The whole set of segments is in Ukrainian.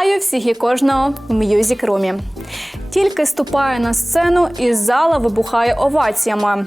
Вітаю всіх і кожного в М'юзік Румі. Тільки ступає на сцену, і зала вибухає оваціями.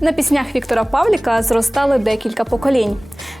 На піснях Віктора Павліка зростали декілька поколінь.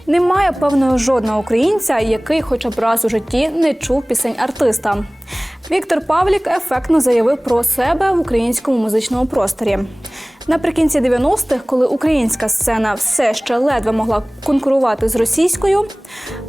Немає певного жодного українця, який хоча б раз у житті не чув пісень артиста. Віктор Павлік ефектно заявив про себе в українському музичному просторі. Наприкінці 90-х, коли українська сцена все ще ледве могла конкурувати з російською,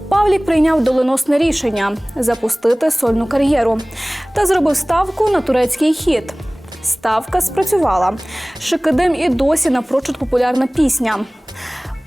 Павлік прийняв доленосне рішення запустити сольну кар'єру та зробив ставку на турецький хіт. Ставка спрацювала. Шикидим і досі напрочуд популярна пісня.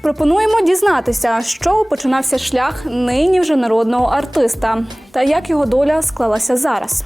Пропонуємо дізнатися, чого починався шлях нині вже народного артиста та як його доля склалася зараз.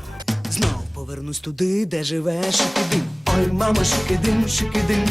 Знов повернусь туди, де живе шикидим. Ой, мама, шикидим, шикидим.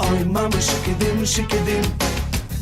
Ой, мама, шикидим, шикидим.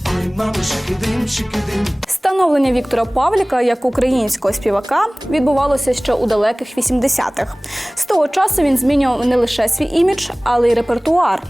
Ой, мама, шикидим, шикидим. Становлення Віктора Павліка як українського співака відбувалося ще у далеких 80-х. З того часу він змінював не лише свій імідж, але й репертуар.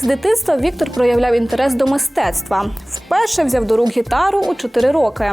З дитинства Віктор проявляв інтерес до мистецтва. Вперше взяв до рук гітару у 4 роки.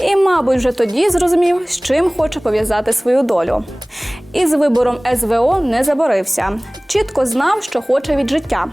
І, мабуть, вже тоді зрозумів, з чим хоче пов'язати свою долю. І з вибором СВО не заборився. Чітко знав, що хоче від життя.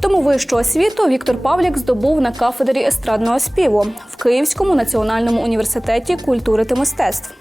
Тому вищу освіту Віктор Павлік здобув на кафедрі естрадного співу в Київському національному університеті культури та мистецтв.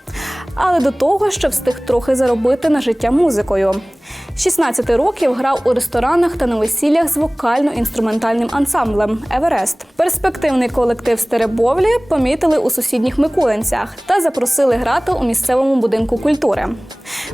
Але до того, що встиг трохи заробити на життя музикою. З 16 років грав у ресторанах та на весіллях з вокально-інструментальним ансамблем Еверест. Перспективний колектив Стеребовлі помітили у сусідніх Микулинцях та запросили грати у місцевому будинку культури.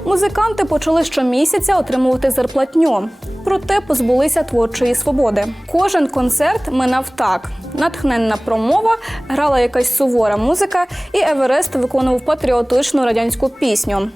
Музиканти почали щомісяця отримувати зарплатню, проте позбулися творчої свободи. Кожен концерт минав так: натхненна промова, грала якась сувора музика, і Еверест виконував патріотичну радянську пісню.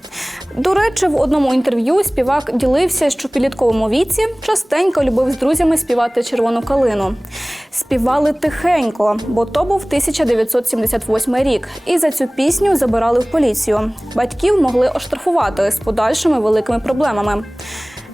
До речі, в одному інтерв'ю співак ділився, що в підлітковому віці частенько любив з друзями співати червону калину. Співали тихенько, бо то був 1978 рік, і за цю пісню забирали в поліцію. Батьків могли оштрафувати з подальшими великими проблемами.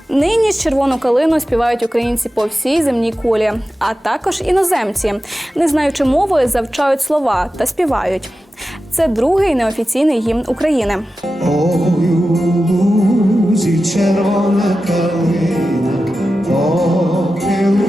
Нині ж червону калину співають українці по всій земній кулі, а також іноземці, не знаючи мови, завчають слова та співають. Це другий неофіційний гімн України. Червона калина похилилася.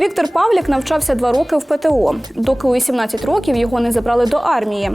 Віктор Павлік навчався два роки в ПТО, доки у 18 років його не забрали до армії.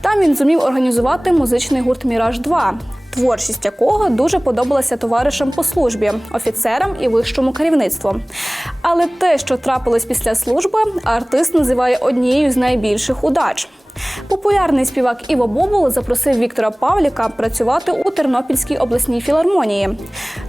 Там він зумів організувати музичний гурт Міраж 2 творчість якого дуже подобалася товаришам по службі, офіцерам і вищому керівництву. Але те, що трапилось після служби, артист називає однією з найбільших удач. Популярний співак Іво Бобул запросив Віктора Павліка працювати у Тернопільській обласній філармонії.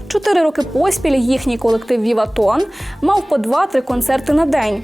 Чотири роки поспіль їхній колектив Віватон мав по два-три концерти на день.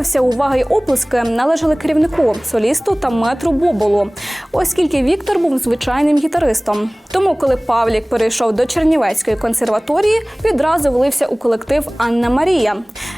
Але вся увага й оплески належали керівнику, солісту та метру Боболу, оскільки Віктор був звичайним гітаристом. Тому, коли Павлік перейшов до Чернівецької консерваторії, відразу влився у колектив Анна Марія,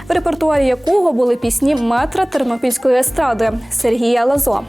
в репертуарі якого були пісні метра тернопільської естради Сергія Лазо.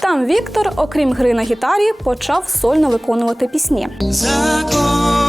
Там Віктор, окрім гри на гітарі, почав сольно виконувати пісні. Заколишу,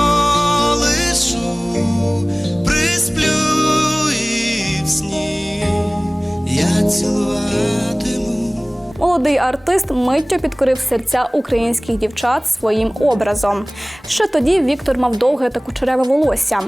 цілуватиму. Молодий артист миттю підкорив серця українських дівчат своїм образом. Ще тоді Віктор мав довге та кучереве волосся,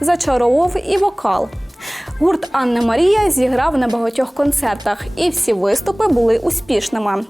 зачаровував і вокал. Гурт Анна Марія зіграв на багатьох концертах, і всі виступи були успішними.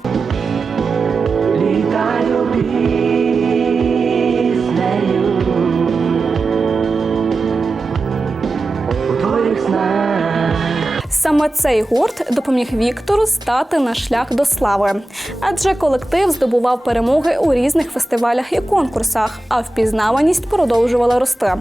Цей гурт допоміг Віктору стати на шлях до слави, адже колектив здобував перемоги у різних фестивалях і конкурсах, а впізнаваність продовжувала рости.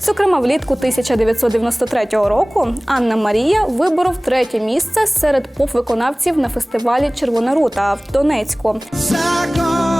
Зокрема, влітку 1993 року Анна Марія виборов третє місце серед поп-виконавців на фестивалі Червона рута в Донецьку. Заколишу,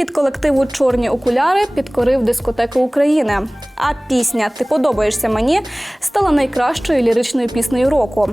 Хід колективу Чорні окуляри підкорив дискотеку України. А пісня Ти подобаєшся мені стала найкращою ліричною піснею року.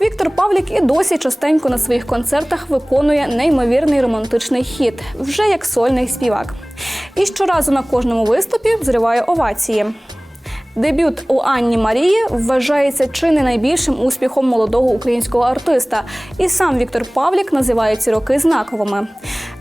Віктор Павлік і досі частенько на своїх концертах виконує неймовірний романтичний хіт, вже як сольний співак. І щоразу на кожному виступі взриває овації. Дебют у Анні Марії вважається чи не найбільшим успіхом молодого українського артиста, і сам Віктор Павлік називає ці роки знаковими.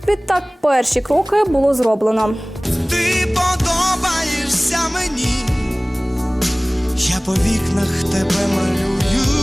Відтак, перші кроки було зроблено. Ти подобаєшся мені, я по вікнах тебе малюю.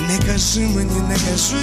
Не кажи мені, не кажи.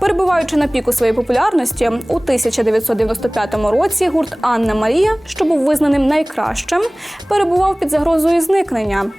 Перебуваючи на піку своєї популярності, у 1995 році гурт Анна Марія, що був визнаним найкращим, перебував під загрозою зникнення.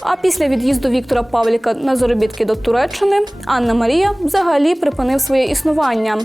А після від'їзду Віктора Павліка на заробітки до Туреччини Анна Марія взагалі припинив своє існування.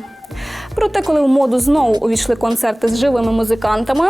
Проте, коли в моду знову увійшли концерти з живими музикантами,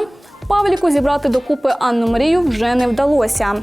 Павліку зібрати докупи Анну Марію вже не вдалося.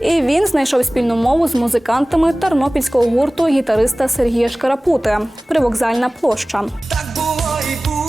І він знайшов спільну мову з музикантами тернопільського гурту гітариста Сергія Шкарапути Привокзальна площа. Так було і буде.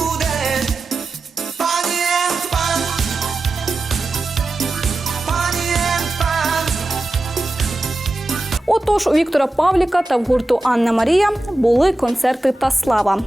Отож, у Віктора Павліка та в гурту Анна Марія були концерти та слава.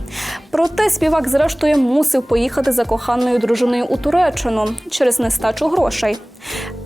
Проте співак, зрештою, мусив поїхати за коханою дружиною у Туреччину через нестачу грошей.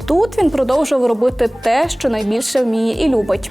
Тут він продовжив робити те, що найбільше вміє і любить.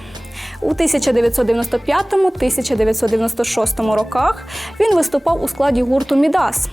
У 1995-1996 роках він виступав у складі гурту Мідас.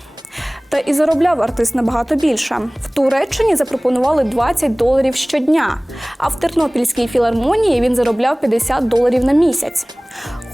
Та і заробляв артист набагато більше. В Туреччині запропонували 20 доларів щодня, а в Тернопільській філармонії він заробляв 50 доларів на місяць.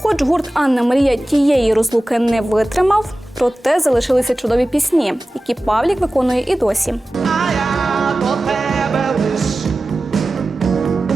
Хоч гурт Анна Марія тієї розлуки не витримав, проте залишилися чудові пісні, які Павлік виконує і досі. А я до тебе лиш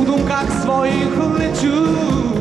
у думках своїх лечу.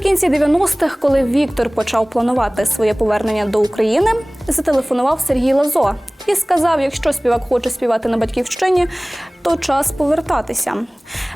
Наприкінці 90-х, коли Віктор почав планувати своє повернення до України, зателефонував Сергій Лазо і сказав: якщо співак хоче співати на батьківщині, то час повертатися.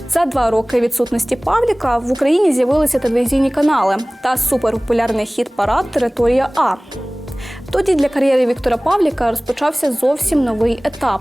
За два роки відсутності Павліка в Україні з'явилися телевізійні канали та суперпопулярний хіт-парад Територія А. Тоді для кар'єри Віктора Павліка розпочався зовсім новий етап.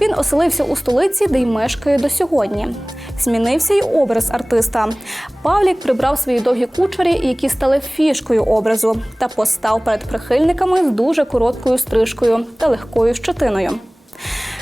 Він оселився у столиці, де й мешкає до сьогодні. Змінився й образ артиста. Павлік прибрав свої довгі кучері, які стали фішкою образу, та постав перед прихильниками з дуже короткою стрижкою та легкою щетиною.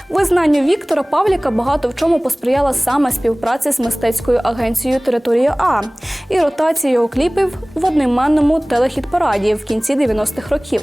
Визнанню Віктора Павліка багато в чому посприяла саме співпраця з мистецькою агенцією Територія А і ротація його кліпів в одноіменному телехіт-параді в кінці 90-х років.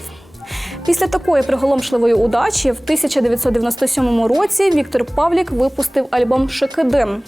Після такої приголомшливої удачі в 1997 році Віктор Павлік випустив альбом Шикидим.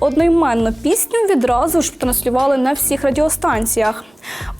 Одноіменну пісню відразу ж транслювали на всіх радіостанціях,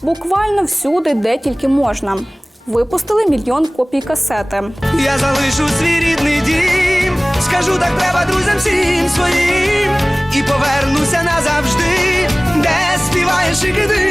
буквально всюди, де тільки можна. Випустили мільйон копій касети. Я залишу свій рідний дім, скажу так треба друзям всім своїм і повернуся назавжди, де співає шикидим.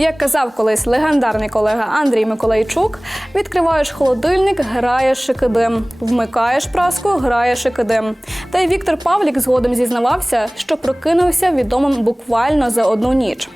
Як казав колись легендарний колега Андрій Миколайчук, відкриваєш холодильник, грає шикидим. Вмикаєш праску, грає шикидим. Та й Віктор Павлік згодом зізнавався, що прокинувся відомим буквально за одну ніч.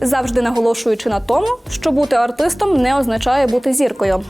Завжди наголошуючи на тому, що бути артистом не означає бути зіркою.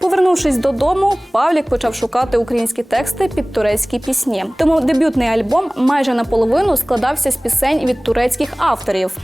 Повернувшись додому, Павлік почав шукати українські тексти під турецькі пісні. Тому дебютний альбом майже наполовину складався з пісень від турецьких авторів.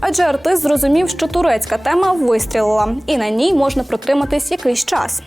Адже артист зрозумів, що турецька тема вистрілила, і на ній можна протриматись якийсь час.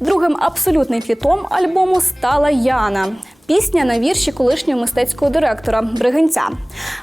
Другим абсолютним хітом альбому стала Яна. Пісня на вірші колишнього мистецького директора Бригинця,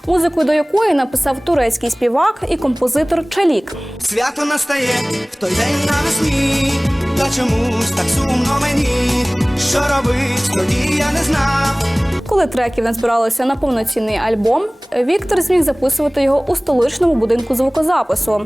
музику до якої написав турецький співак і композитор Чалік. Свято настає в той день навесні, та чомусь так сумно мені, що робить тоді я не знав. Коли треків назбиралося на повноцінний альбом, Віктор зміг записувати його у столичному будинку звукозапису,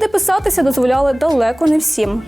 де писатися дозволяли далеко не всім.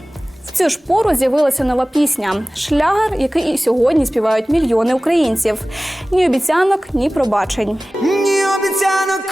В цю ж пору з'явилася нова пісня шлягер, який і сьогодні співають мільйони українців. Ні обіцянок, ні пробачень. Ні обіцянок,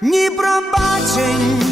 ні пробачень.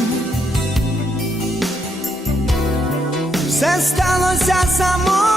Все сталося само.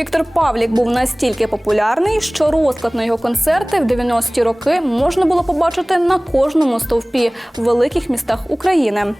Віктор Павлік був настільки популярний, що розклад на його концерти в 90-ті роки можна було побачити на кожному стовпі в великих містах України.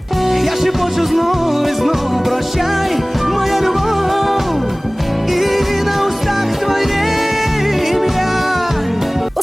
Я ще хочу знову і знову прощай,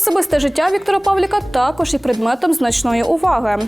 Особисте життя Віктора Павліка також і предметом значної уваги.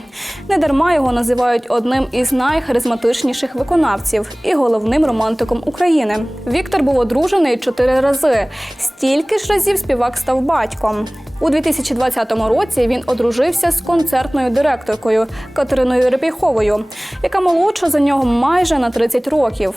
Недарма його називають одним із найхаризматичніших виконавців і головним романтиком України. Віктор був одружений чотири рази. Стільки ж разів співак став батьком. У 2020 році він одружився з концертною директоркою Катериною Репіховою, яка молодша за нього майже на 30 років.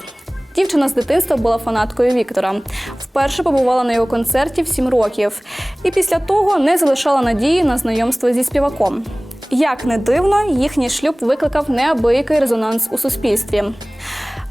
Дівчина з дитинства була фанаткою Віктора. Вперше побувала на його концерті в 7 років, і після того не залишала надії на знайомство зі співаком. Як не дивно, їхній шлюб викликав неабиякий резонанс у суспільстві.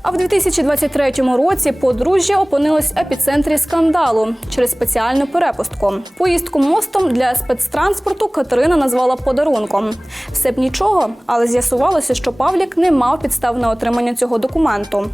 А в 2023 році подружжя опинилось в епіцентрі скандалу через спеціальну перепустку. Поїздку мостом для спецтранспорту Катерина назвала подарунком. Все б нічого, але з'ясувалося, що Павлік не мав підстав на отримання цього документу.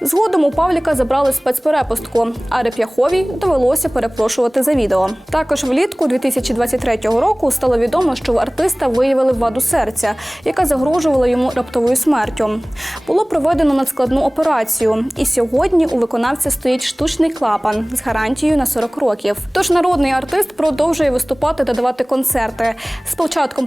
Згодом у Павліка забрали спецперепустку, а Реп'яховій довелося перепрошувати за відео. Також влітку 2023 року стало відомо, що в артиста виявили ваду серця, яка загрожувала йому раптовою смертю. Було проведено надскладну операцію, і сьогодні у виконавця стоїть штучний клапан з гарантією на 40 років. Тож народний артист продовжує виступати та давати концерти. З початком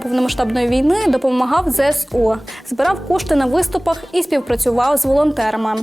повномасштабної війни допомагав ЗСУ, збирав кошти на виступах і співпрацював з волонтерами.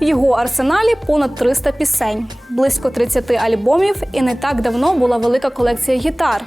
В його арсеналі понад 300 пісень, близько 30 альбомів, і не так давно була велика колекція гітар.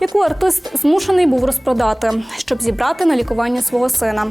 Яку артист змушений був розпродати, щоб зібрати на лікування свого сина.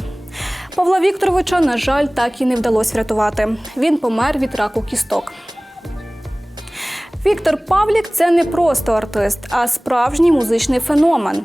Павла Вікторовича, на жаль, так і не вдалося врятувати. Він помер від раку кісток. Віктор Павлік це не просто артист, а справжній музичний феномен.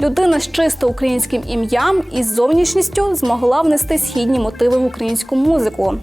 Людина з чисто українським ім'ям і зовнішністю змогла внести східні мотиви в українську музику.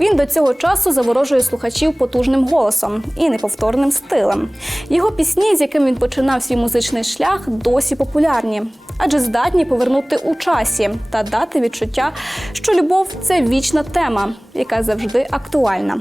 Він до цього часу заворожує слухачів потужним голосом і неповторним стилем. Його пісні, з яким він починав свій музичний шлях, досі популярні, адже здатні повернути у часі та дати відчуття, що любов це вічна тема, яка завжди актуальна.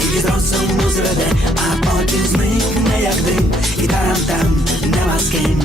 Тільки з розуму зведе, а потім зникне, як дим, і там там нема з ким.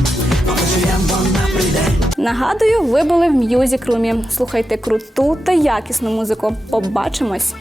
Я, вона прийде. Нагадую, ви були в м'юзік румі. Слухайте круту та якісну музику. Побачимось!